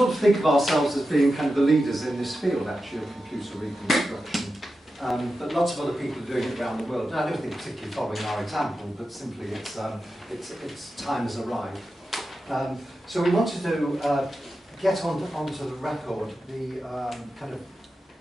sort of think of ourselves as being kind of the leaders in this field, actually, of computer reconstruction. Um, but lots of other people are doing it around the world. I don't think particularly following our example, but simply it's, um, it's, it's time has arrived. Um, so we wanted to uh, get on onto the record the um, kind of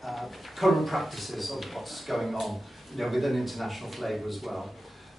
uh, current practices of what's going on, you know, with an international flavour as well.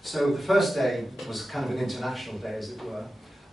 So the first day was kind of an international day, as it were.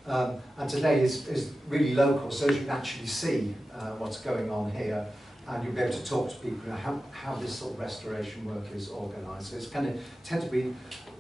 Um, and today is, is really local, so you can actually see uh, what's going on here, and you'll be able to talk to people how, how this sort of restoration work is organised. So it's kind of tend to be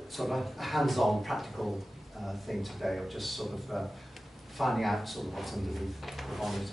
sort of a hands-on, practical uh, thing today, of just sort of uh, finding out sort of what's underneath the bonnet.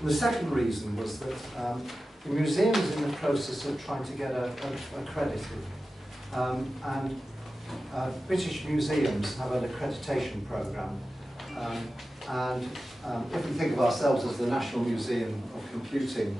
And the second reason was that um, the museum is in the process of trying to get a, a, accredited, um, and uh, British museums have an accreditation programme um, and um, if we think of ourselves as the National Museum of Computing,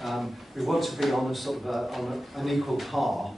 um, we want to be on a sort of a, on a, an equal par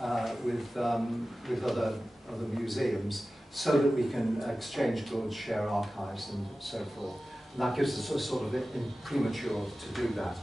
uh, with, um, with other, other museums so that we can exchange goods, share archives and so forth. And that gives us a sort of premature to do that.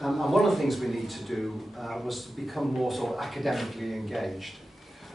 Um, and one of the things we need to do uh, was to become more sort of academically engaged.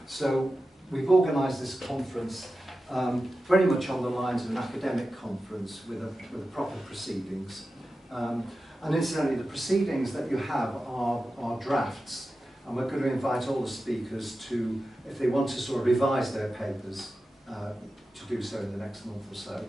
So we've organised this conference um, very much on the lines of an academic conference with a, with a proper proceedings. Um, and incidentally, the proceedings that you have are, are drafts, and we're going to invite all the speakers to, if they want to sort of revise their papers, uh, to do so in the next month or so.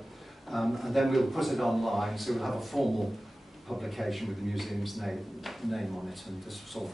Um, and then we'll put it online, so we'll have a formal publication with the museum's name, name on it, and just sort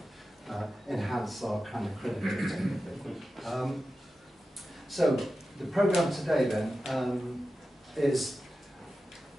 of uh, enhance our kind of credibility. Um, so, the program today then um, is,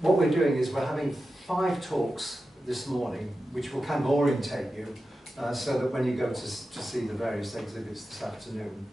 what we're doing is we're having five talks this morning, which will kind of orientate you, uh, so that when you go to, to see the various exhibits this afternoon,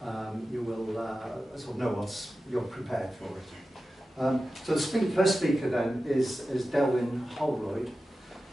um, you will uh, sort of know what's, you're prepared for it. Um, so the speak, first speaker then is, is Delwyn Holroyd,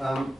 um,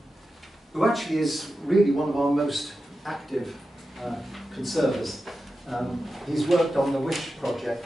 who actually is really one of our most active uh, conservers um, he's worked on the WITCH project,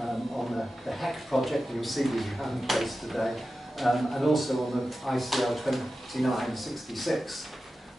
um, on the, the HEC project, you'll see these around the place today, um, and also on the ICL 2966,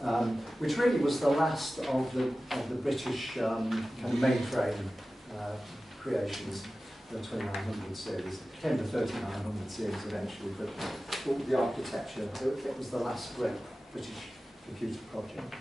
um, which really was the last of the, of the British um, kind of mainframe uh, creations, the 2900 series. It became the 3900 series eventually, but the architecture, it was the last great British computer project.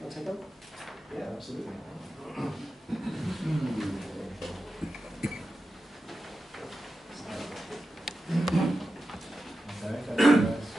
To take up? Yeah, absolutely.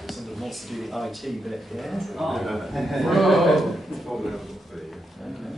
Somebody wants to do the IT bit here. Oh. Probably have a look.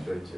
Go to, to,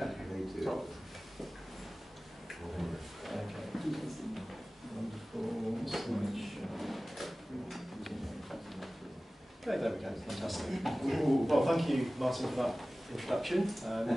Okay. to. Okay. Wonderful. Okay, there we go. Fantastic. Well, thank you, Martin, for that introduction. Um,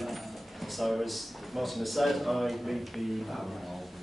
so as Martin has said, I lead the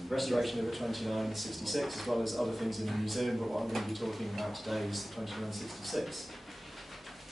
restoration of the 2966 as well as other things in the museum, but what I'm going to be talking about today is the 2966.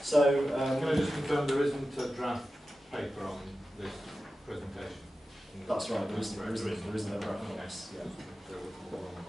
So, um, Can I just confirm there isn't a draft paper on this presentation? that's right, there isn't, there isn't, there isn't a draft on this. Yeah. So we'll move on.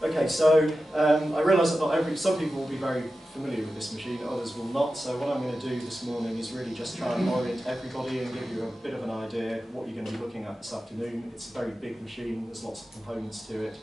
Okay, so um, I realise that not every, some people will be very familiar with this machine, others will not. So what I'm going to do this morning is really just try and orient everybody and give you a bit of an idea of what you're going to be looking at this afternoon. It's a very big machine, there's lots of components to it.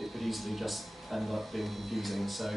It could easily just end up being confusing. So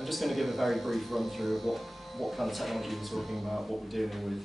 I'm just going to give a very brief run through of what, what kind of technology we're talking about, what we're dealing with.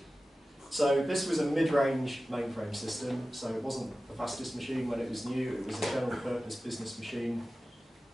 So this was a mid-range mainframe system, so it wasn't the fastest machine when it was new, it was a general purpose business machine.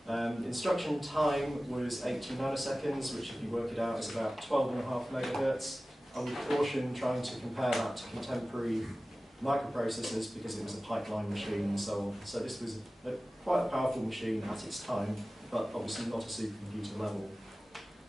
Um, instruction time was 80 nanoseconds, which if you work it out is about 12.5 megahertz. I would caution trying to compare that to contemporary microprocessors because it was a pipeline machine and so on. So this was a, quite a powerful machine at its time, but obviously not a supercomputer level.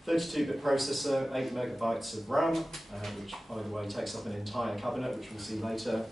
32-bit processor, 8 megabytes of RAM, uh, which by the way takes up an entire cabinet, which we'll see later,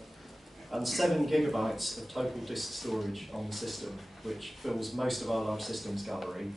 and 7 gigabytes of total disk storage on the system, which fills most of our large systems gallery.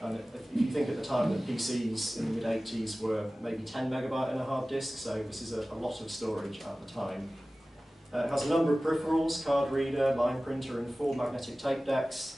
And if you think at the time that PCs in the mid-80s were maybe 10 megabyte in a hard disk, so this is a, a lot of storage at the time. Uh, it has a number of peripherals, card reader, line printer, and four magnetic tape decks.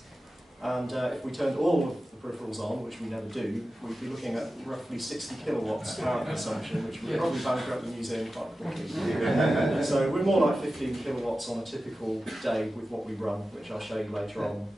And uh, if we turned all of peripherals on, which we never do, we'd be looking at roughly 60 kilowatts power consumption, which would probably bankrupt the museum quite quickly. so we're more like 15 kilowatts on a typical day with what we run, which I'll show you later on.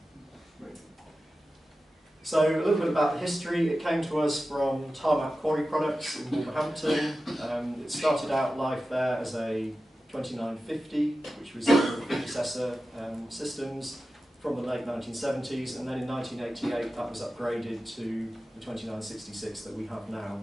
So a little bit about the history. It came to us from Tarmac Quarry Products in Wolverhampton. Um, it started out life there as a 2950, which was the predecessor um, systems from the late 1970s, and then in 1988 that was upgraded to the 2966 that we have now.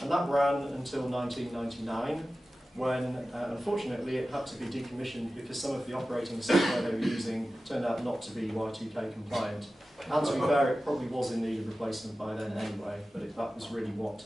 And that ran until 1999, when uh, unfortunately it had to be decommissioned because some of the operating software they were using turned out not to be Y2K compliant. And to be fair, it probably was in need of replacement by then anyway, but it, that was really what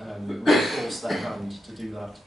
um, really forced their hand to do that.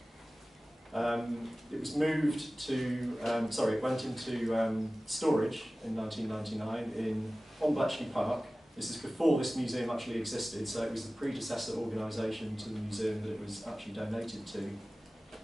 Um, it was moved to, um, sorry, it went into um, storage in 1999 in on Park. This is before this museum actually existed, so it was the predecessor organisation to the museum that it was actually donated to.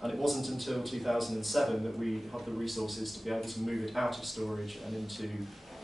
And it wasn't until 2007 that we had the resources to be able to move it out of storage and into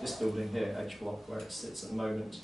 this building here, H Block, where it sits at the moment.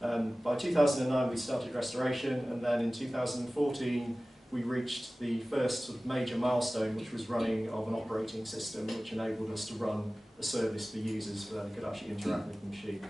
Um, by 2009 we started restoration, and then in 2014 we reached the first sort of major milestone, which was running of an operating system, which enabled us to run a service for users so they could actually interact with the machine.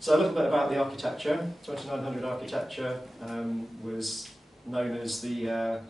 So a little bit about the architecture. 2900 architecture um, was known as the, uh,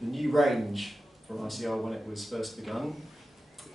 the new range from ICL when it was first begun.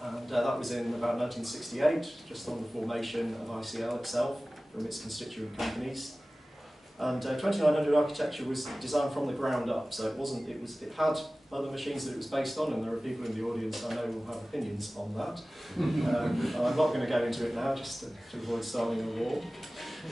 And uh, that was in about 1968, just on the formation of ICL itself from its constituent companies. And uh, 2900 architecture was designed from the ground up, so it wasn't. It was. It had other machines that it was based on, and there are people in the audience I know will have opinions on that. Um, I'm not going to go into it now, just to, to avoid starting a war.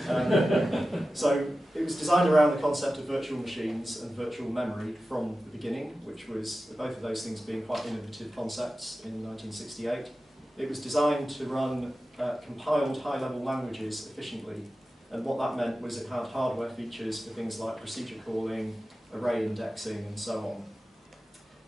Um, so it was designed around the concept of virtual machines and virtual memory from the beginning, which was both of those things being quite innovative concepts in 1968. It was designed to run uh, compiled high-level languages efficiently and what that meant was it had hardware features for things like procedure calling, array indexing, and so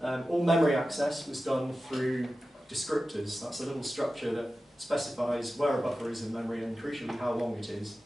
on. Um, all memory access was done through descriptors. That's a little structure that specifies where a buffer is in memory and crucially how long it is.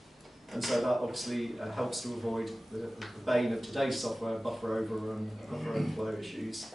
And so that obviously uh, helps to avoid the, the bane of today's software, buffer overrun, buffer overflow issues.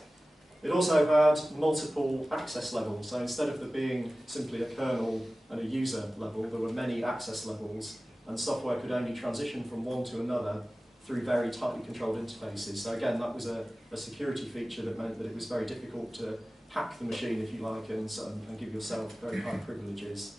It also had multiple access levels. So instead of there being simply a kernel and a user level, there were many access levels and software could only transition from one to another through very tightly controlled interfaces. So again, that was a, a security feature that meant that it was very difficult to hack the machine, if you like, and, and give yourself very high privileges.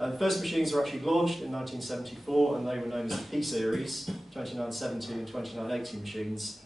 Uh, first machines were actually launched in 1974, and they were known as the P-Series, 2970 and 2980 machines.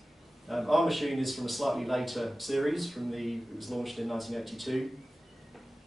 Um, our machine is from a slightly later series, from the, it was launched in 1982.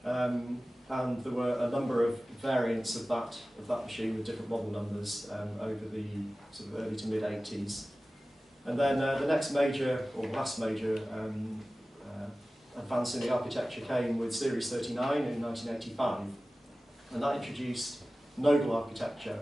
Um, and there were a number of variants of that of that machine with different model numbers um, over the sort of early to mid 80s. And then uh, the next major, or last major, um, uh, advance in the architecture came with Series 39 in 1985. And that introduced nodal architecture.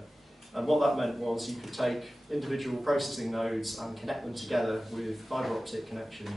And what that meant was you could take individual processing nodes and connect them together with fibre optic connection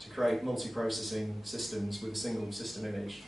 to create multi-processing systems with a single system image.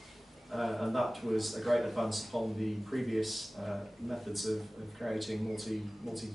Uh, and that was a great advance upon the previous uh, methods of, of creating multi, multi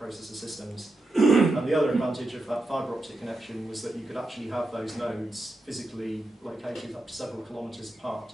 processor systems. and the other advantage of that fibre optic connection was that you could actually have those nodes physically located up to several kilometres apart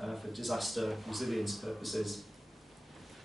uh, for disaster resilience purposes.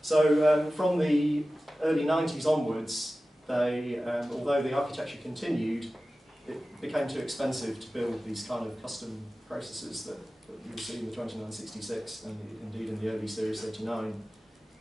So um, from the early 90s onwards, they, um, although the architecture continued, it became too expensive to build these kind of custom processors that you will see in the 2966 and indeed in the early Series 39.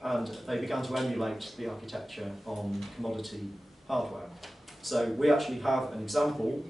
And they began to emulate the architecture on commodity hardware. So we actually have an example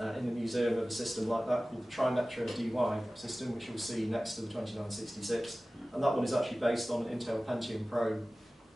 uh, in the museum of a system like that called the Trimetra DY system, which you'll see next to the 2966. And that one is actually based on an Intel Pentium Pro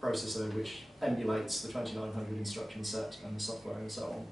processor, which emulates the 2900 instruction set and the software and so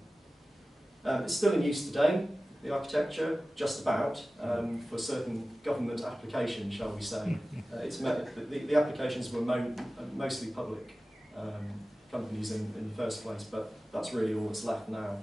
on. Um, it's still in use today the architecture, just about, um, for certain government applications, shall we say. Uh, it's the, the applications were mo mostly public um, companies in, in the first place, but that's really all that's left now.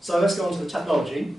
So let's go on to the technology.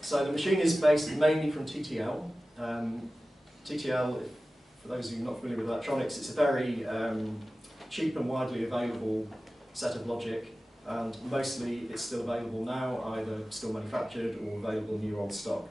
So the machine is based mainly from TTL. Um, TTL, for those of you not familiar with electronics, it's a very um, cheap and widely available set of logic, and mostly it's still available now, either still manufactured or available new old stock.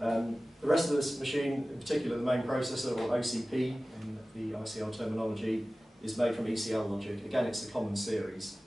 Um, the rest of this machine, in particular the main processor, or OCP in the ICL terminology, is made from ECL logic. Again, it's the common series,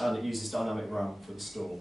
and it uses dynamic RAM for the store.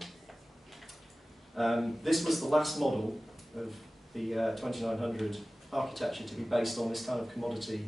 Um, this was the last model of the uh, 2900 architecture to be based on this kind of commodity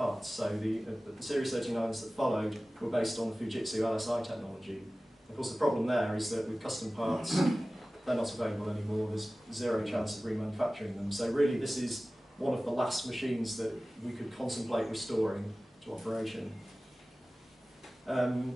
parts. So the, uh, the Series 39s that followed were based on the Fujitsu LSI technology. Of course, the problem there is that with custom parts, they're not available anymore. There's zero chance of remanufacturing them. So really, this is one of the last machines that we could contemplate restoring to operation. Um,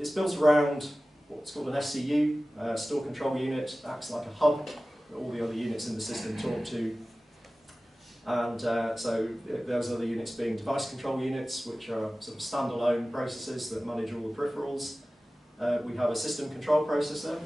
it's built around what's called an SCU, uh, store control unit, acts like a hub that all the other units in the system talk to. And uh, so those other units being device control units, which are sort of standalone processors that manage all the peripherals. Uh, we have a system control processor,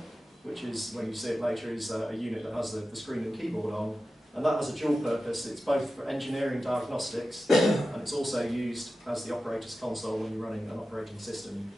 which is, when you see it later, is uh, a unit that has the, the screen and keyboard on. And that has a dual purpose. It's both for engineering diagnostics, and it's also used as the operator's console when you're running an operating system.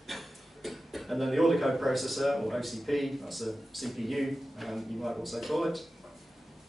And then the order code processor, or OCP, that's a CPU, um, you might also call it.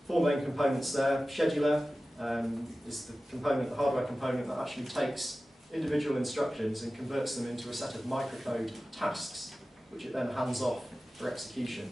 Four main components there. Scheduler um, is the component, the hardware component that actually takes individual instructions and converts them into a set of microcode tasks, which it then hands off for execution.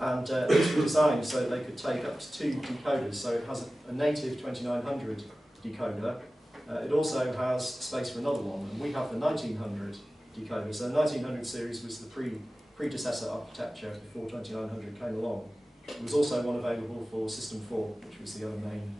And uh, these were designed so they could take up to two decoders. So it has a, a native 2900 decoder. Uh, it also has space for another one, and we have the 1900 decoder. So the 1900 series was the pre predecessor architecture before 2900 came along. There was also one available for System 4, which was the other main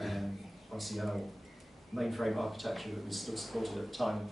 um, ICL mainframe architecture that was still supported at the time.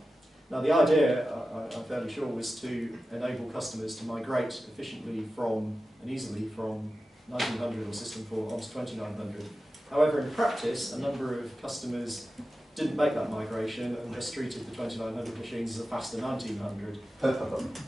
Now the idea, I, I'm fairly sure, was to enable customers to migrate efficiently from, and easily from 1900 or System 4 onto 2900. However, in practice, a number of customers didn't make that migration and just treated the 2900 machines as a faster 1900.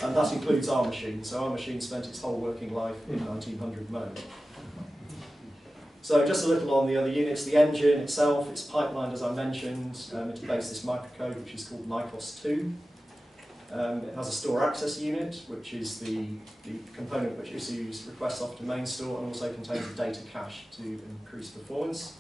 and that includes our machine. So our machine spent its whole working life in 1900 mode. So just a little on the other units. The engine itself, it's pipelined as I mentioned. Um, it obeys this microcode which is called NICOS 2. Um, it has a store access unit, which is the, the component which issues requests off to main store and also contains a data cache to increase performance.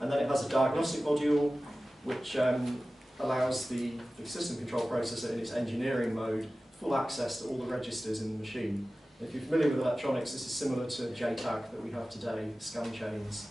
And then it has a diagnostic module, which um, allows the, the system control processor in its engineering mode full access to all the registers in the machine. If you're familiar with electronics, this is similar to JTAG that we have today, scan chains.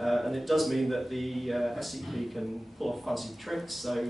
Uh, and it does mean that the uh, SCP can pull off fancy tricks, so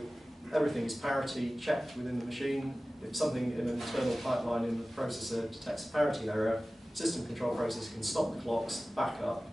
everything is parity checked within the machine. If something in an internal pipeline in the processor detects a parity error, system control processor can stop the clocks, back up,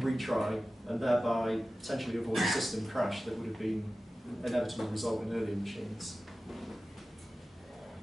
retry, and thereby potentially avoid a system crash that would have been an inevitable result in earlier machines.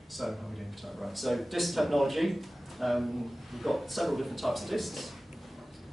So, how are we doing for time? Right, so disk technology. Um, we've got several different types of disks.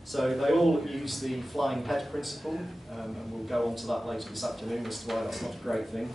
So they all use the flying head principle, um, and we'll go on to that later this afternoon as to why that's not a great thing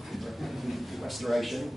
restoration.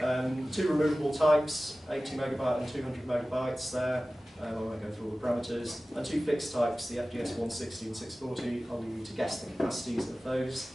Um, two removable types, 80 megabyte and 200 megabytes there. Um, I won't go through all the parameters. And two fixed types, the FDS 160 and 640. I'll leave you to guess the capacities of those.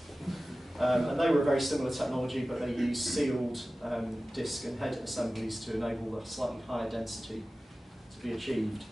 Um, and they were a very similar technology, but they used sealed um, disk and head assemblies to enable a slightly higher density to be achieved.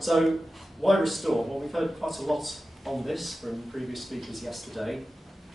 So, why restore? Well, we've heard quite a lot on this from previous speakers yesterday.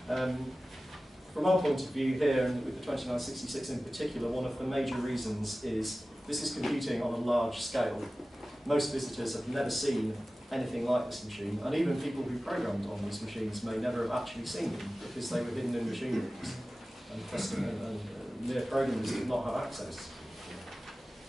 Um, from our point of view here, and with the 2966 in particular, one of the major reasons is this is computing on a large scale. Most visitors have never seen anything like this machine, and even people who programmed on these machines may never have actually seen them because they were hidden in machine rooms, and, and, uh, mere programmers did not have access.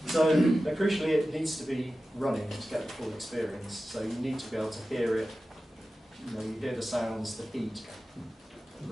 So, uh, crucially, it needs to be running to get the full experience. So you need to be able to hear it. You know, you hear the sounds, the heat,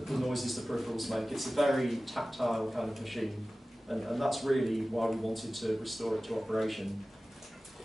the noises the peripherals make. It's a very tactile kind of machine, and, and that's really why we wanted to restore it to operation.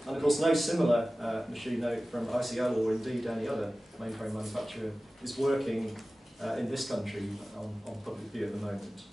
And of course, no similar uh, machine note from ICL or indeed any other mainframe manufacturer is working uh, in this country on, on public view at the moment.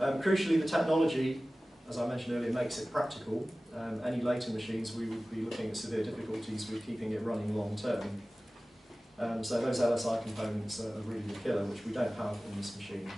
Um, crucially, the technology, as I mentioned earlier, makes it practical. Um, any later machines, we would be looking at severe difficulties with keeping it running long term. Um, so those LSI components are, really the killer, which we don't have in this machine.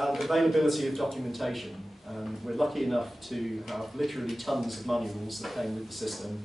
And availability of documentation. Um, we're lucky enough to have literally tons of manuals that came with the system.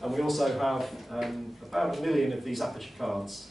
And we also have um, about a million of these Aperture cards,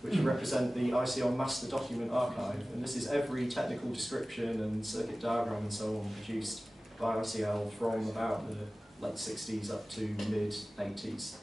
which represent the ICON Master Document Archive. And this is every technical description and circuit diagram and so on produced by ICL from about the late 60s up to mid 80s.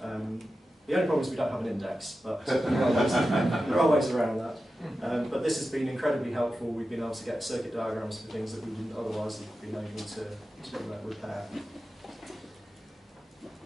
Um, the only problem is we don't have an index, but there are ways, there are ways around that. Um, but this has been incredibly helpful. We've been able to get circuit diagrams for things that we wouldn't otherwise have been able to, to repair.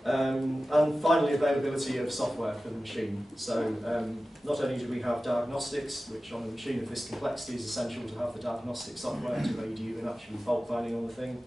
Um, and finally, availability of software for the machine. So um, not only do we have diagnostics, which on a machine of this complexity is essential to have the diagnostic software to aid you in actually fault finding on the thing.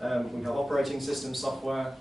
Um, we have operating system software,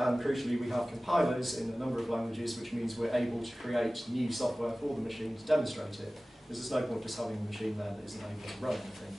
and crucially we have compilers in a number of languages, which means we're able to create new software for the machine to demonstrate it. Because there's no point just having a machine there that isn't able to run anything.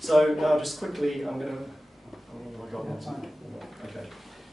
So now just quickly, I'm going to... How long have I got? Fine. Okay.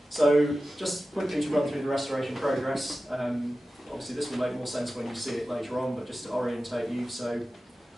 So just quickly to run through the restoration progress. Um, obviously this will make more sense when you see it later on, but just to orientate you. So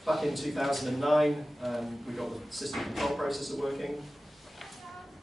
back in 2009, um, we got the system control processor working.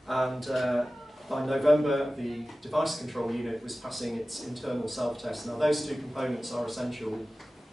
And uh, by November, the device control unit was passing its internal self-test. Now those two components are essential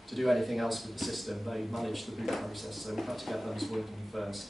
to do anything else with the system. They manage the boot process, so we had to get those working first.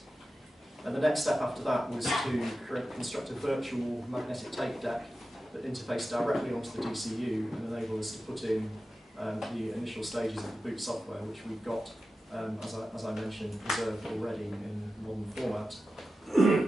And the next step after that was to construct a virtual magnetic tape deck that interfaced directly onto the DCU and enable us to put in um, the initial stages of the boot software, which we've got, um, as, I, as I mentioned, preserved already in modern format.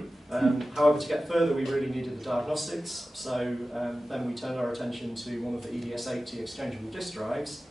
Um, however, to get further, we really needed the diagnostics, so um, then we turned our attention to one of the EDS-80 exchangeable disk drives,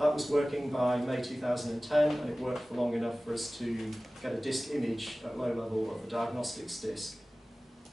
that was working by May 2010 and it worked for long enough for us to get a disk image at low level of the diagnostics disk.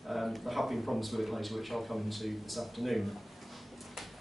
Um, there have been problems with it later which I'll come into this afternoon.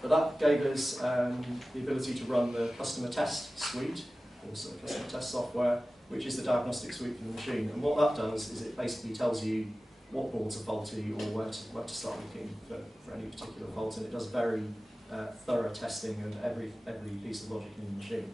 But that gave us um, the ability to run the customer test suite, also customer test software, which is the diagnostic suite for the machine. And what that does is it basically tells you what boards are faulty or where to, where to start looking for, for any particular fault and it does very uh, thorough testing of every, every piece of logic in the machine.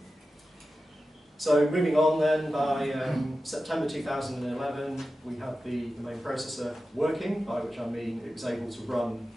So moving on then, by um, September 2011, we had the, the main processor working, by which I mean it was able to run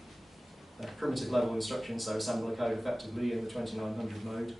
primitive level instructions, so assembler code effectively in the 2900 mode.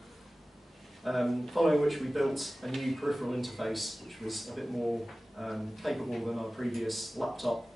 Um, following which we built a new peripheral interface, which was a bit more um, capable than our previous laptop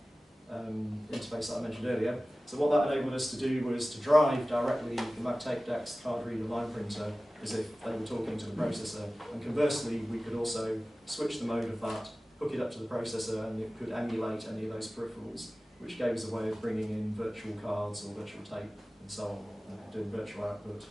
um, interface that I mentioned earlier. So what that enabled us to do was to drive directly the MagTape decks card reader line printer as if they were talking to the processor. And conversely, we could also switch the mode of that, hook it up to the processor, and it could emulate any of those peripherals, which gave us a way of bringing in virtual cards or virtual tape and so on, and doing virtual output.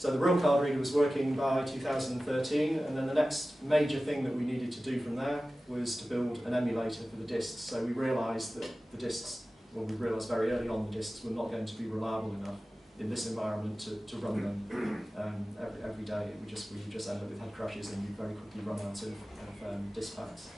So the real card reader was working by 2013, and then the next major thing that we needed to do from there was to build an emulator for the disks. So we realised that the disks, well, we realised very early on the disks were not going to be reliable enough in this environment to, to run them um, every, every day. We just we just end up with head crashes, and we very quickly run out of, of um, disk packs.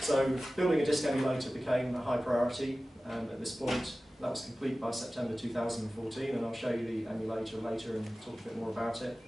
So building a disk emulator became a high priority um, at this point. That was complete by September 2014, and I'll show you the emulator later and talk a bit more about it.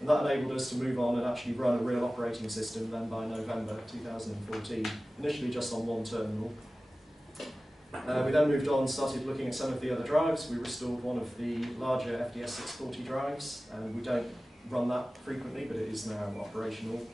And that enabled us to move on and actually run a real operating system then by November 2014, initially just on one terminal. Uh, we then moved on started looking at some of the other drives. We restored one of the larger FDS 640 drives, and we don't run that frequently, but it is now operational.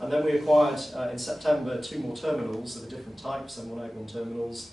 And then we acquired uh, in September two more terminals of a different type, some 181 terminals,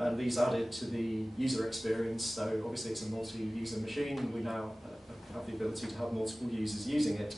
and these added to the user experience. So obviously it's a multi-user machine. We now uh, have the ability to have multiple users using it.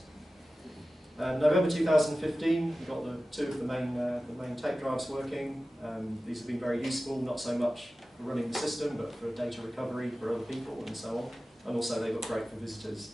Um, November 2015, we got the two of the main, uh, the main tape drives working. Um, these have been very useful, not so much for running the system, but for data recovery for other people and so on. And also they look great for visitors.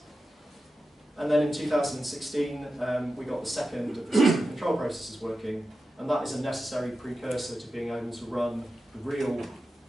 And then in 2016, um, we got the second of the system control processors working, and that is a necessary precursor to being able to run the real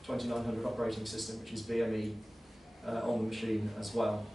2900 operating system, which is VME, uh, on the machine as well.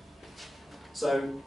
So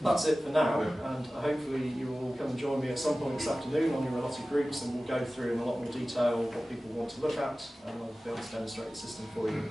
that's it for now, and hopefully you will come and join me at some point this afternoon on your allotted groups, and we'll go through in a lot more detail what people want to look at, and I'll be able to demonstrate the system for you.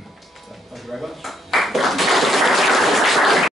So, thank you very much.